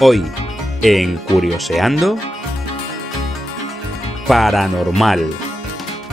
Hoy, en Curioseando, Paranormal.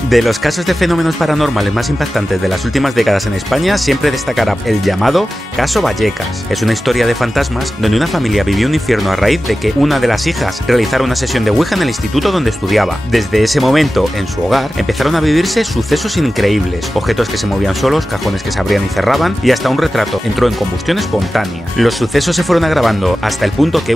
De los casos de fenómenos paranormales más impactantes de las últimas décadas en España, siempre destacará el llamado Caso Vallecas. Es una historia de fantasmas donde una familia vivió un infierno a raíz de que una de las hijas realizara una sesión de Ouija en el instituto donde estudiaba. Desde ese momento, en su hogar, empezaron a vivirse sucesos increíbles, objetos que se movían solos, cajones que se abrían y cerraban, y hasta un retrato entró en combustión espontánea. Los sucesos se fueron agravando hasta el punto que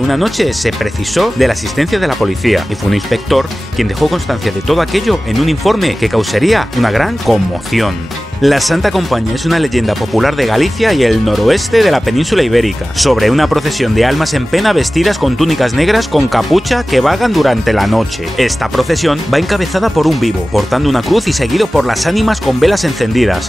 una noche se precisó de la asistencia de la policía, y fue un inspector quien dejó constancia de todo aquello en un informe que causaría una gran conmoción. La Santa Compañía es una leyenda popular de Galicia y el noroeste de la península ibérica, sobre una procesión de almas en pena vestidas con túnicas negras con capucha que vagan durante la noche. Esta procesión va encabezada por un vivo, portando una cruz y seguido por las ánimas con velas encendidas,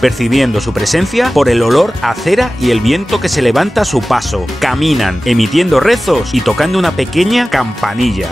percibiendo su presencia por el olor a cera y el viento que se levanta a su paso. Caminan, emitiendo rezos y tocando una pequeña campanilla.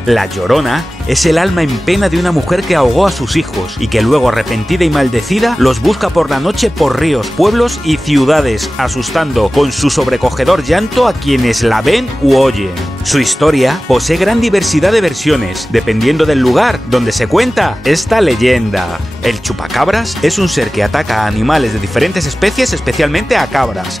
La Llorona es el alma en pena de una mujer que ahogó a sus hijos y que luego arrepentida y maldecida los busca por la noche por ríos, pueblos y ciudades, asustando con su sobrecogedor llanto a quienes la ven u oyen. Su historia posee gran diversidad de versiones, dependiendo del lugar donde se cuenta esta leyenda. El chupacabras es un ser que ataca a animales de diferentes especies, especialmente a cabras,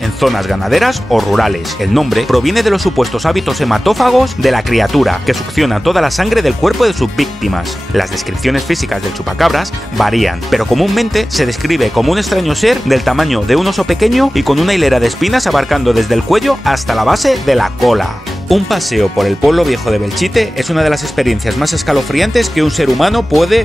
en zonas ganaderas o rurales. El nombre proviene de los supuestos hábitos hematófagos de la criatura, que succiona toda la sangre del cuerpo sus víctimas. Las descripciones físicas del chupacabras varían, pero comúnmente se describe como un extraño ser del tamaño de un oso pequeño y con una hilera de espinas abarcando desde el cuello hasta la base de la cola. Un paseo por el pueblo viejo de Belchite es una de las experiencias más escalofriantes que un ser humano puede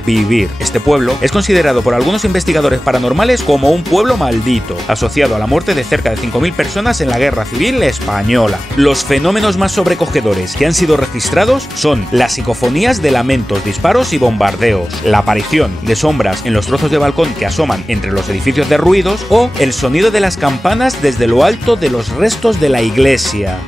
vivir. Este pueblo es considerado por algunos investigadores paranormales como un pueblo maldito, asociado a la muerte de cerca de 5.000 personas en la Guerra Civil Española. Los fenómenos más sobrecogedores que han sido registrados son las psicofonías de lamentos, disparos y bombardeos, la aparición de sombras en los trozos de balcón que asoman entre los edificios derruidos o el sonido de las campanas desde lo alto de los restos de la iglesia.